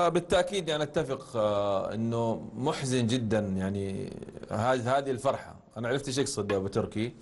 بالتأكيد يعني أتفق آه، أنه محزن جدا يعني هذه هذه الفرحة. أنا عرفت إيش يقصد أبو تركي؟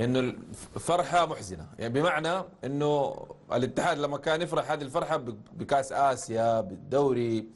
أنه الفرحة محزنة. يعني بمعنى أنه الاتحاد لما كان يفرح هذه الفرحة بكأس آسيا بالدوري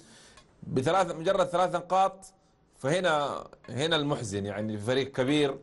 بثلاث مجرد ثلاث نقاط فهنا هنا المحزن يعني فريق كبير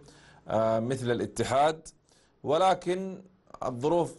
آه، مثل الاتحاد. ولكن الظروف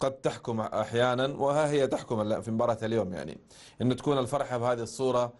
قد تحكم أحيانا وها هي تحكم في مباراة اليوم يعني. انه تكون الفرحة بهذه الصورة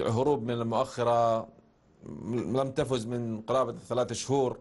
هروب من المؤخرة لم تفز من قرابة ثلاث شهور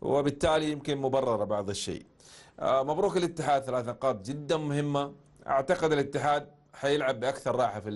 وبالتالي يمكن مبررة بعض الشيء. آه، مبروك الاتحاد ثلاث نقاط جدا مهمة. أعتقد الاتحاد حيلعب بأكثر راحة في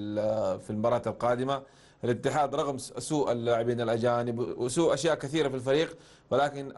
في المباراة القادمة. الاتحاد رغم سوء اللاعبين الأجانب وسوء أشياء كثيرة في الفريق ولكن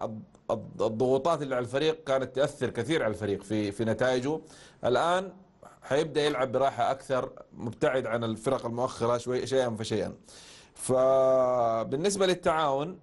الضغوطات اللي على الفريق كانت تأثر كثير على الفريق في في نتائجه. الآن حيبدأ يلعب براحة أكثر مبتعد عن الفرق المؤخرة شوي شيئا فشيئا. فبالنسبة للتعاون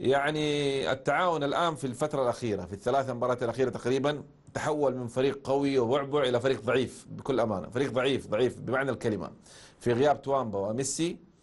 يعني التعاون الآن في الفترة الأخيرة في الثلاث مباريات الأخيرة تقريبا تحول من فريق قوي وبعبع إلى فريق ضعيف بكل أمانة. فريق ضعيف ضعيف بمعنى الكلمة. في غياب توامبا وميسي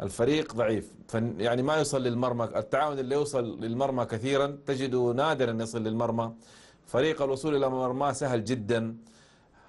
الفريق ضعيف. يعني ما يوصل للمرمى التعاون اللي يوصل للمرمى كثيرا تجده نادرا يصل للمرمى. فريق الوصول إلى مرمى سهل جدا.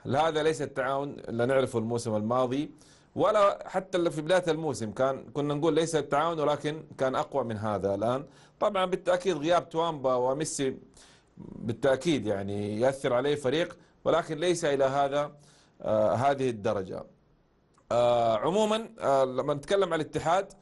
هذا ليس التعاون اللي نعرفه الموسم الماضي ولا حتى في بداية الموسم. كان كنا نقول ليس التعاون ولكن كان أقوى من هذا الآن. طبعا بالتأكيد غياب توامبا وميسي بالتأكيد يعني يأثر عليه فريق ولكن ليس إلى هذا آه هذه الدرجة. آه عموما آه لما نتكلم عن الاتحاد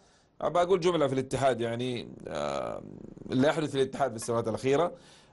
بقول جملة في الاتحاد يعني آه اللي يحدث في الاتحاد في السنوات الأخيرة.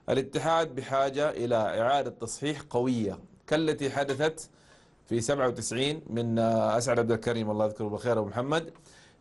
الاتحاد بحاجة إلى إعادة تصحيح قوية كالتي حدثت في 97 من آه أسعد عبد الكريم الله يذكره بالخير أبو محمد.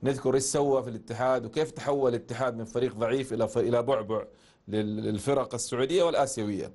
نذكر إيش سوى في الاتحاد وكيف تحول الاتحاد من فريق ضعيف إلى إلى بعبع للفرق السعودية والآسيوية.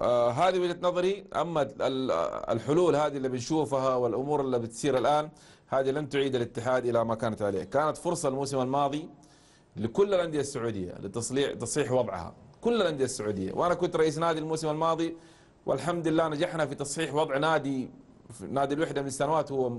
آه هذه وجهة نظري. أما الحلول هذه اللي بنشوفها والأمور اللي بتصير الآن هذه لن تعيد الاتحاد إلى ما كانت عليه، كانت فرصة الموسم الماضي لكل الأندية السعودية لتصليح تصحيح وضعها، كل الأندية السعودية، وأنا كنت رئيس نادي الموسم الماضي والحمد لله نجحنا في تصحيح وضع نادي نادي الوحدة من السنوات هو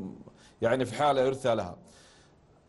يعني في حالة يرثى لها.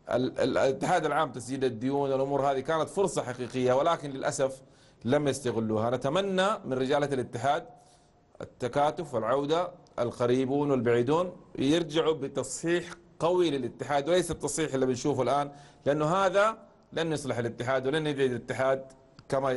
الاتحاد العام تسديد الديون والامور هذه كانت فرصة حقيقية ولكن للأسف لم يستغلوها. نتمنى من رجالة الاتحاد التكاتف والعودة القريبون والبعيدون يرجعوا بتصحيح قوي للاتحاد وليس التصحيح اللي بنشوفه الآن لأنه هذا لن يصلح الاتحاد ولن يجعل الاتحاد كما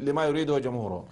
لما يريده جمهوره.